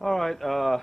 Alright, uh,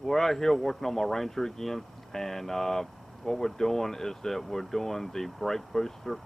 we're out here working on my Ranger again, and uh, what we're doing is that we're doing the brake booster,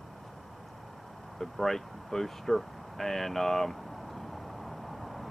the brake booster, and um,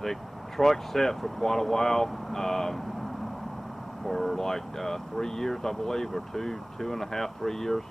the truck sat for quite a while, um, for like uh, three years, I believe, or two, two and a half, three years,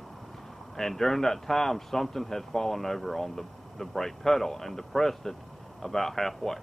and during that time, something had fallen over on the, the brake pedal and depressed it about halfway.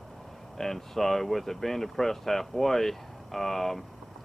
And so with it being depressed halfway, um,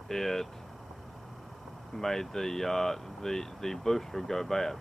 it made the, uh, the, the booster go bad.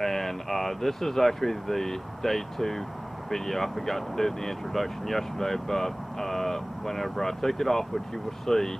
And uh, this is actually the day two video. I forgot to do the introduction yesterday, but uh, whenever I took it off, which you will see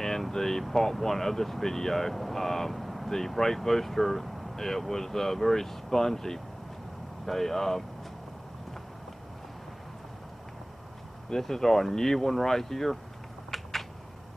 in the part one of this video, um, the brake booster, it was uh, very spongy. Okay, um, this is our new one right here.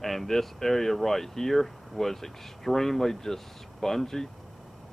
And this area right here was extremely just spongy.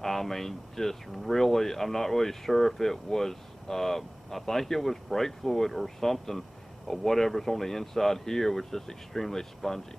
I mean just really I'm not really sure if it was uh, I think it was brake fluid or something or whatever's on the inside here was just extremely spongy.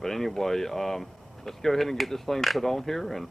But anyway um, let's go ahead and get this thing put on here and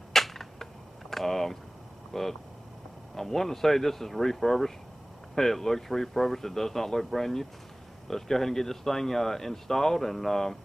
um, but I'm wanting to say this is refurbished. It looks refurbished. It does not look brand new let's go ahead and get this thing uh, installed and um,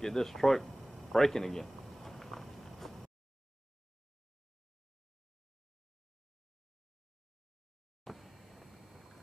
get this truck braking again.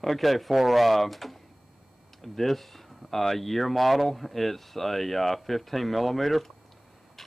Okay, for uh, this uh, year model, it's a uh, 15 millimeter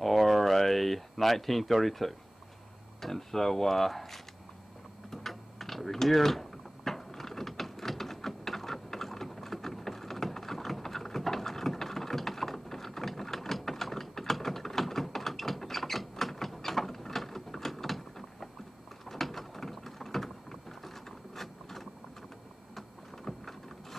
or a 1932. And so uh, over here,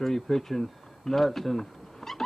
sure you're pitching nuts in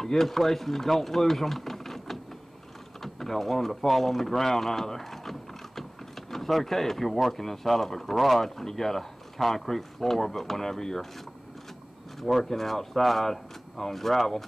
a good place and you don't lose them. You don't want them to fall on the ground either. It's okay if you're working inside of a garage and you got a concrete floor, but whenever you're working outside on gravel,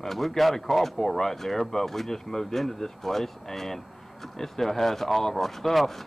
well, we've got a carport right there, but we just moved into this place and it still has all of our stuff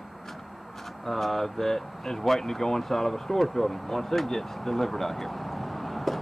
uh, that is waiting to go inside of a storage building once it gets delivered out here.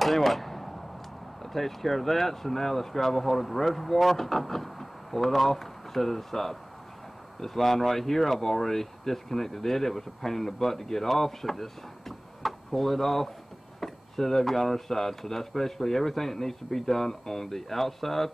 Anyway, that takes care of that. So now let's grab a hold of the reservoir, pull it off, set it aside. This line right here, I've already disconnected it. It was a pain in the butt to get off, so just pull it off, set it over on the side. So that's basically everything that needs to be done on the outside.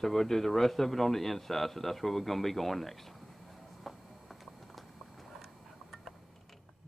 So we'll do the rest of it on the inside. So that's where we're going to be going next.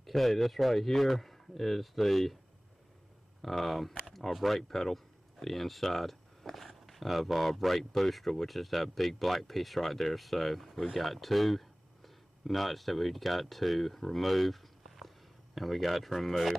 Okay, this right here is the um, our brake pedal, the inside of our brake booster, which is that big black piece right there. So we've got two nuts that we've got to remove, and we got to remove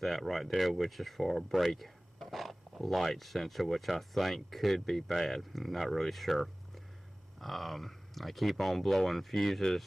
that right there, which is for our brake light sensor, which I think could be bad. I'm not really sure. Um, I keep on blowing fuses,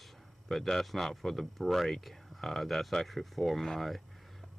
but that's not for the brake. Uh, that's actually for my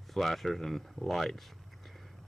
flashers and lights.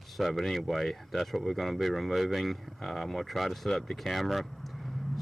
So, but anyway, that's what we're going to be removing. Uh, I'm going to try to set up the camera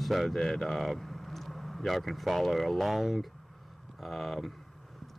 so that uh, y'all can follow along. Um,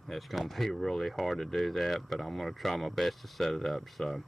it's going to be really hard to do that, but I'm going to try my best to set it up. So,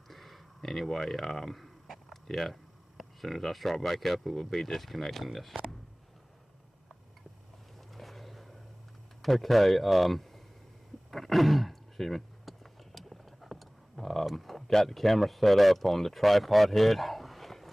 anyway, um, yeah, as soon as I start back up, we will be disconnecting this. Okay, um, excuse me. Um, got the camera set up on the tripod head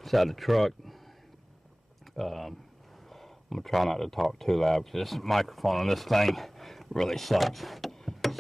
inside the truck. Um, I'm gonna try not to talk too loud because this microphone on this thing really sucks.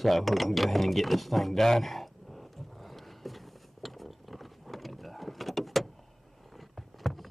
So we're gonna go ahead and get this thing done.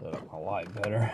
Set up my light better.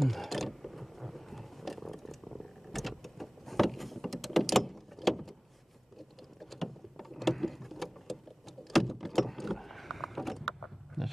This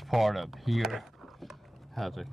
part up here has a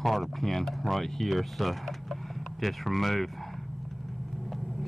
carter pin right here, so just remove,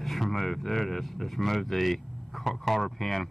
just remove, there it is, just remove the carter pin,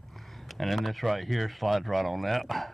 and then this right here slides right on that.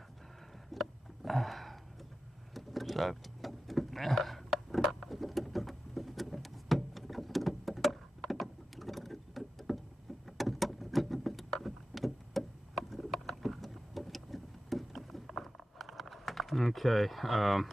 So, yeah. Okay, um,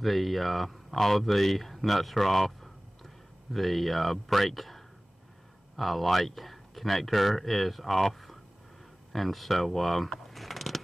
the, uh, all of the nuts are off. The, uh, brake, uh, light connector is off. And so, um,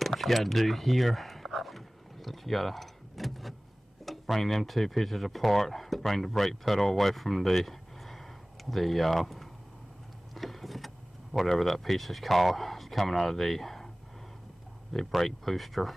what you gotta do here is that you gotta bring them two pieces apart, bring the brake pedal away from the, the, uh, whatever that piece is called, it's coming out of the the brake booster,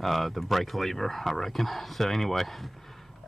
uh, the brake lever, I reckon. So anyway,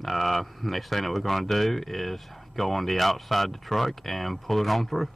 uh, next thing that we're going to do is go on the outside of the truck and pull it on through.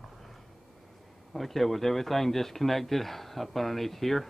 Okay, with everything disconnected up underneath here,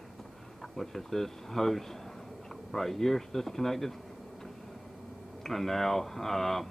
which is this hose right here is disconnected, and now,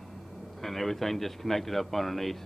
uh, and everything disconnected up underneath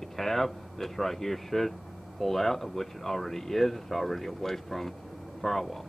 the cab, this right here should pull out, of which it already is. It's already away from firewall.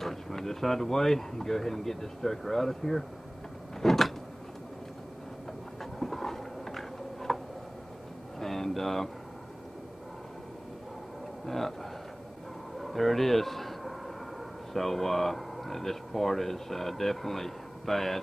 So let's move this out of the way and go ahead and get this joker out of here. And uh, yeah, there it is. So uh, this part is uh, definitely bad.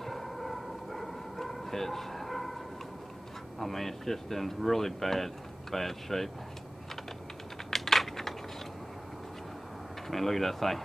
It's, I mean, it's just in really bad, bad shape. I mean, look at that thing.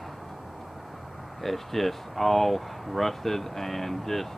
It's just all rusted and just,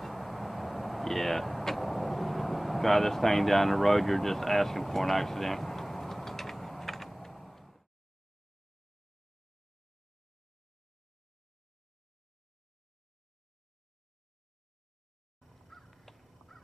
yeah. Drive this thing down the road, you're just asking for an accident.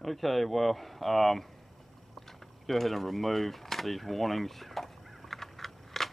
Okay, well, um, go ahead and remove these warnings.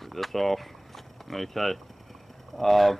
Get this off. Okay. Uh,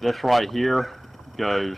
this right here goes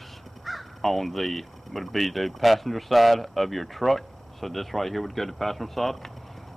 on the would be the passenger side of your truck. So this right here would go to passenger side,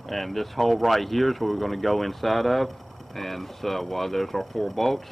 and this hole right here is where we're going to go inside of. And so while there's our four bolts,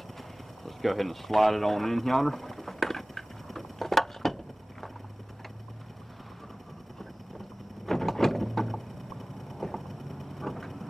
let's go ahead and slide it on in yonder.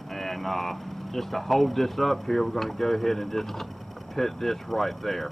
And uh, just to hold this up here, we're going to go ahead and just put this right there.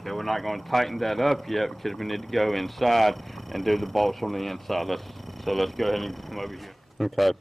Okay, we're not going to tighten that up yet because we need to go inside and do the bolts on the inside. Let's so let's go ahead and come over here. Okay,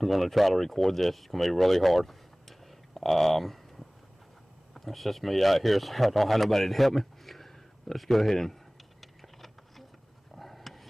I'm going to try to record this. It's going to be really hard. Um, it's just me out here, so I don't have nobody to help me. Let's go ahead and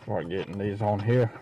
start getting these on here.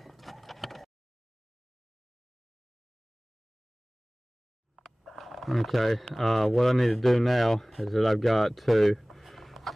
Okay, uh, what I need to do now is that I've got to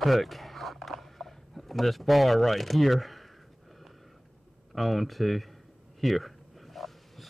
hook this bar right here onto here.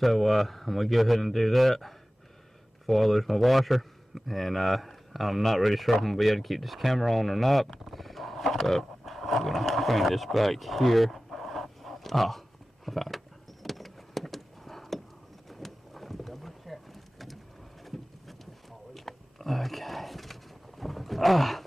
So uh, I'm gonna go ahead and do that before I lose my washer. And uh, I'm not really sure if I'm gonna be able to keep this camera on or not. But I'm gonna bring this back here. Oh, it. Okay. Ah.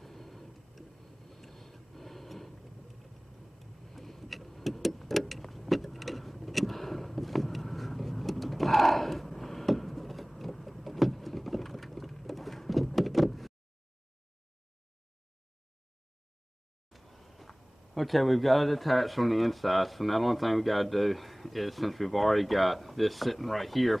Okay, we've got it attached on the inside, so now the only thing we got to do is, since we've already got this sitting right here,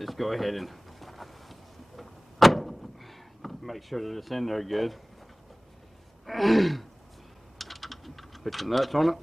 is go ahead and make sure that it's in there good. Put your nuts on it.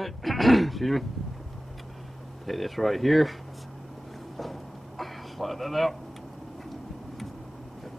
Okay, excuse me. Take this right here. Slide that out.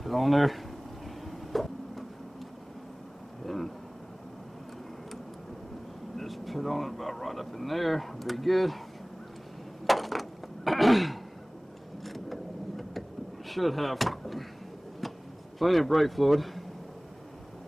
Put it on there. And just put on it about right up in there. Be good. Should have plenty of brake fluid.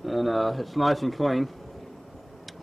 And uh, it's nice and clean.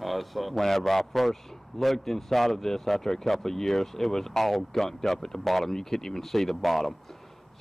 Uh, so whenever I first looked inside of this after a couple of years, it was all gunked up at the bottom. You couldn't even see the bottom.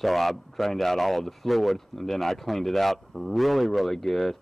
So I drained out all of the fluid and then I cleaned it out really, really good.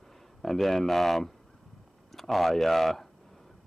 And then um, I uh,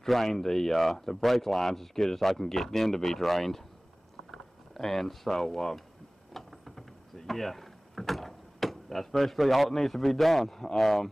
drained the uh, the brake lines as good as I can get them to be drained. And so, uh, so yeah, that's basically all that needs to be done. Um,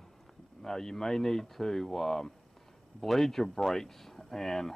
now you may need to um, bleed your brakes and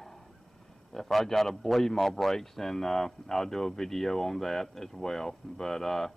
if I gotta bleed my brakes then uh, I'll do a video on that as well. But uh,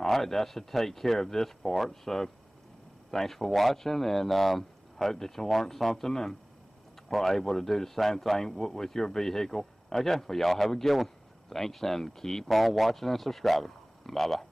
alright that's to take care of this part. So thanks for watching and um, hope that you learned something and are able to do the same thing with your vehicle. Okay well y'all have a good one. Thanks and keep on watching and subscribing. Bye bye